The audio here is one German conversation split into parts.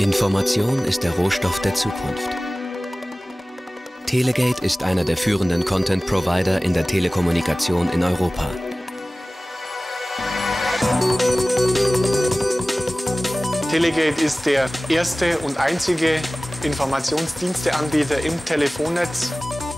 Information ist der Rohstoff der Zukunft. Telegate ist einer der führenden Content-Provider in der Telekommunikation in Europa. Telegate ist der erste und einzige Informationsdiensteanbieter im Telefonnetz.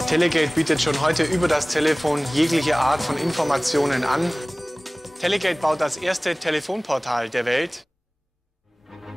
Telegate bietet schon heute über das Telefon jegliche Art von Informationen an. Telegate baut das erste Telefonportal der Welt.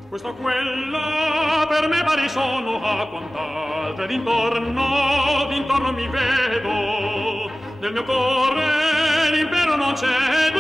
Questo quella per me pari sono a quant'altre d'intorno, d'intorno mi vedo. Nel mio cuore l'impero non c'è,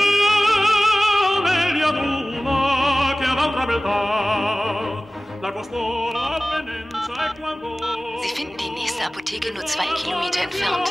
meglio ad una che ad altra beltà. La costura penenza è quando... Sie finden die nächste Apotheke nur zwei Kilometer entfernt.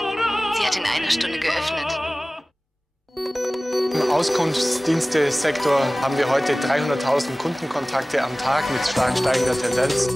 Sie hat in einer Stunde geöffnet. Im Auskunftsdienstesektor haben wir heute 300.000 Kundenkontakte am Tag mit stark steigender Tendenz.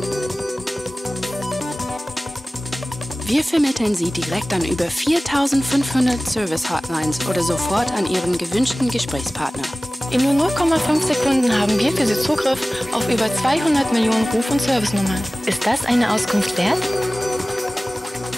Wir vermitteln Sie direkt an über 4500 Service-Hotlines oder sofort an Ihren gewünschten Gesprächspartner. In nur 0,5 Sekunden haben wir für Sie Zugriff auf über 200 Millionen Ruf- und Servicenummern. Ist das eine Auskunft wert?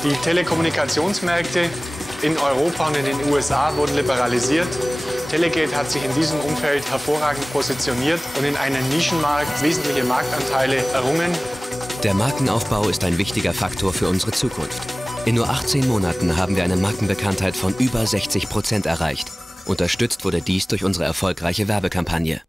Die Telekommunikationsmärkte in Europa und in den USA wurden liberalisiert. Telegate hat sich in diesem Umfeld hervorragend positioniert und in einem Nischenmarkt wesentliche Marktanteile errungen. Der Markenaufbau ist ein wichtiger Faktor für unsere Zukunft. In nur 18 Monaten haben wir eine Markenbekanntheit von über 60 Prozent erreicht. Unterstützt wurde dies durch unsere erfolgreiche Werbekampagne.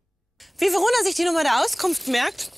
Wie Verona sich die Nummer der Auskunft merkt?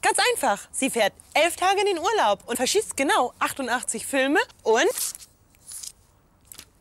Ganz einfach. Sie fährt elf Tage in den Urlaub und verschießt genau 88 Filme und...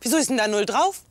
Wieso ist denn da null drauf?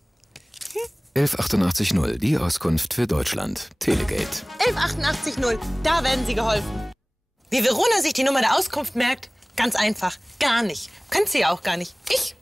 11880, die Auskunft für Deutschland. Telegate. 11880, da werden Sie geholfen. Wie Verona sich die Nummer der Auskunft merkt? Ganz einfach. Gar nicht. Könnt sie auch gar nicht. Ich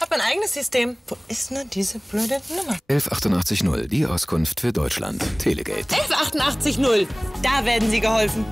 hab mein eigenes System. Wo ist nur diese blöde Nummer? 11880, die Auskunft für Deutschland. Telegate. 11880, da werden Sie geholfen.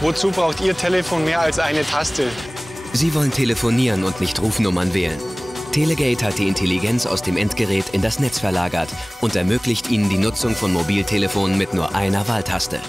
Wozu braucht Ihr Telefon mehr als eine Taste? Sie wollen telefonieren und nicht Rufnummern wählen. Telegate hat die Intelligenz aus dem Endgerät in das Netz verlagert und ermöglicht Ihnen die Nutzung von Mobiltelefonen mit nur einer Wahltaste.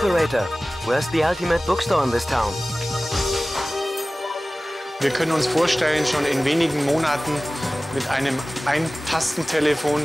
Operator. Where's the ultimate bookstore in this town? Wir können uns vorstellen, schon in wenigen Monaten mit einem Eintastentelefon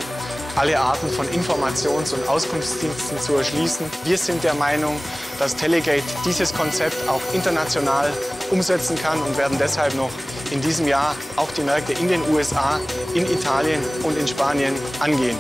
alle Arten von Informations- und Auskunftsdiensten zu erschließen. Wir sind der Meinung, dass Telegate dieses Konzept auch international umsetzen kann und werden deshalb noch in diesem Jahr auch die Märkte in den USA, in Italien und in Spanien angehen.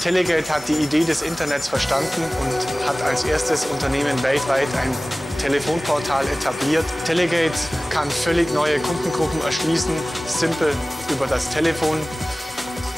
Telegate hat die Idee des Internets verstanden und hat als erstes Unternehmen weltweit ein Telefonportal etabliert. Telegate kann völlig neue Kundengruppen erschließen, simpel über das Telefon.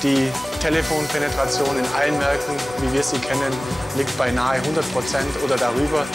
Die Telefonpenetration in allen Märkten, wie wir sie kennen, liegt bei nahe 100 Prozent oder darüber.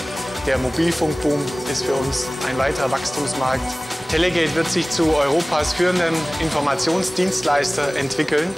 Der Mobilfunkboom ist für uns ein weiterer Wachstumsmarkt. Telegate wird sich zu Europas führendem Informationsdienstleister entwickeln.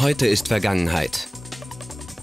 Heute ist Vergangenheit.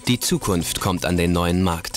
Die Zukunft kommt an den neuen Markt.